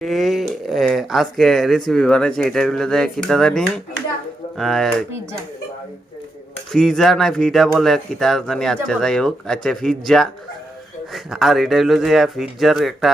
এই, আজকে রেসিপি বানাইছে এটা হলো যে কিতা জানি পিজা না ফিটা বলে কিতা জানি আচ্ছা যাই হোক আচ্ছা পিজ্জা আর এটা হলো যে পিজ্জার একটা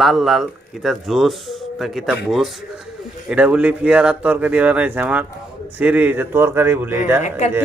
লাল লাল কিতা জোস না কিতা বোস। এটা বলি পেয়ারার তরকারি বানাইছে আমার। সিরি যে তরকারি বলি এটা এই যে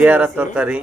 পেয়ারার তরকারি।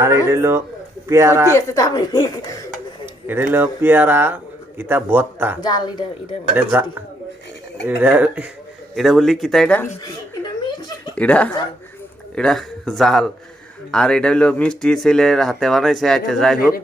আর এটা হলো পেয়ারা। এটা হলো পেয়ারা কিতা ভর্তা জাল এটা এটা এটা জা- এটা এটা বললি কিতা এটা? এটা এটা? জাল। আর এটা হলো মিষ্টি ছেলের হাতে বানাইছে আচ্ছা যাই হোক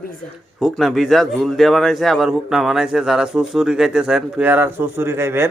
হুক। না বিজা ঝুল দিয়ে বানাইছে আবার হুক না বানাইছে। যারা সুসুরি খাইতেছেন পেয়ারার সুসুরি খাইবেন।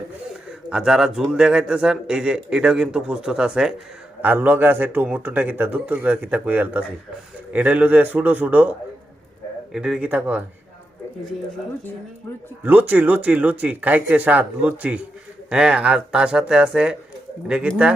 আর যারা ঝুল দিয়ে খাইতেছেন এই যে এটাও কিন্তু প্রস্তুত আছে। আর লগে আছে টমেটোটা কিতা দুধ কিতা কই আলতাছি। এটা হলো যে সুডো সুডো। এটার কিতা কয়? লুচি লুচি। লুচি খাইতে স্বাদ লুচি। হ্যাঁ আর তার সাথে আছে দেখিতা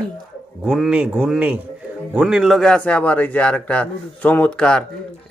ঘূর্ণি ঘুন্নি ঘূর্ণির লগে আছে আবার এই যে আরেকটা চমৎকার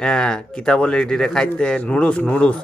হ্যাঁ কিতা বলে এটিরে খাইতে? নুডুস নুডুস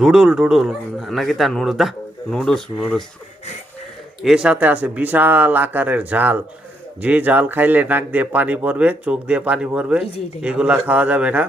ডুডুল ডুডুল নাকি তা নুডুস দা নুডুস নুডুস এর সাথে আছে বিশাল আকারের জাল যে জাল খাইলে নাক দিয়ে পানি পড়বে চোখ দিয়ে পানি পড়বে এগুলা খাওয়া যাবে না।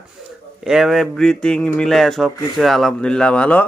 এভরিথিং মিলে সব কিছু আলহামদুলিল্লাহ ভালো।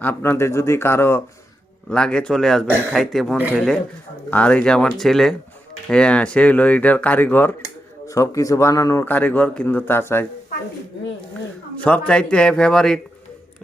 আপনাদের যদি কারও লাগে চলে আসবেন খাইতে মন চাইলে। আর এই যে আমার ছেলে হ্যাঁ সে হলো এটার কারিগর। সব কিছু বানানোর কারিগর কিন্তু তা চাই সব চাইতে ফেভারিট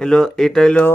এলো এটা হলো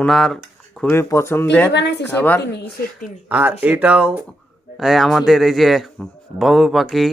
ওনার খুবই পছন্দের খাবার। আর এটাও আমাদের এই যে বাবু পাখি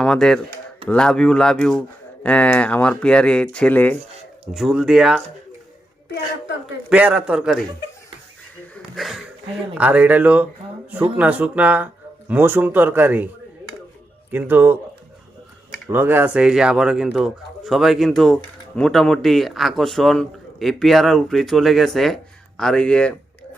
আমাদের লাভ ইউ লাভ ইউ। আমার পেয়ারে ছেলে ঝুল দেয়া পেয়ারা তরকারি। আর এটা হলো শুকনা শুকনা মৌসুম তরকারি। কিন্তু লগে আছে এই যে আবারও কিন্তু সবাই কিন্তু মোটামুটি আকর্ষণ এই পেয়ারার উপরে চলে গেছে। আর এই যে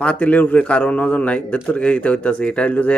পাতিলের উপরে কারও নজর নাই দেখতে হইতেছে। এটা হইল যে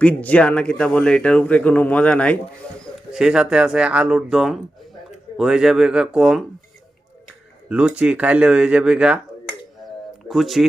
পিৎজা না কিতা বলে এটার উপরে কোনো মজা নাই। সেই সাথে আছে আলুর দম। হয়ে যাবে গা কম, লুচি খাইলে হয়ে যাবে গা কুচি।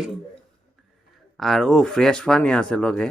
আর ও ফ্রেশ পানি আছে লগে,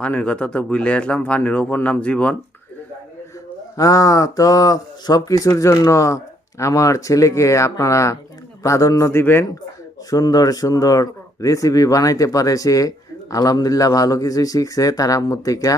পানির কথা তো বুঝলে আসলাম, পানির ওপর নাম জীবন। হ্যাঁ তো সব কিছুর জন্য আমার ছেলেকে আপনারা প্রাধান্য দিবেন, সুন্দর সুন্দর রেসিপি বানাইতে পারে সে। আলহামদুলিল্লাহ ভালো কিছুই শিখছে তার আম্মুর থেকে।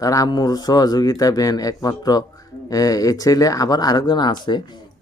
তার আম্মুর সহযোগিতা বেন একমাত্র এ, ছেলে। আবার আরেকজন আছে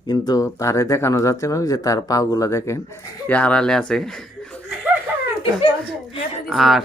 কিন্তু তারে দেখানো যাচ্ছে না যে তার পাগুলা দেখেন যে আড়ালে আছে। আর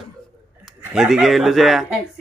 এদিকে হলো যে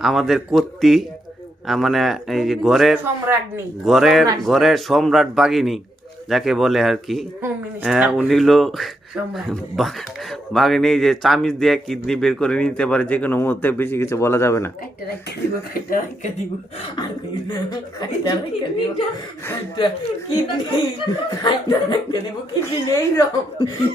আমাদের কর্তি মানে এই যে ঘরের ঘরের ঘরের সম্রাট বাগিনী। যাকে বলে আর কি আহ, উনি হলো বাঘে নেই যে চামিচ দিয়ে কিডনি বের করে নিতে পারে যে কোনো মুহূর্তে বেশি কিছু বলা যাবে না।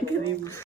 কিডনি।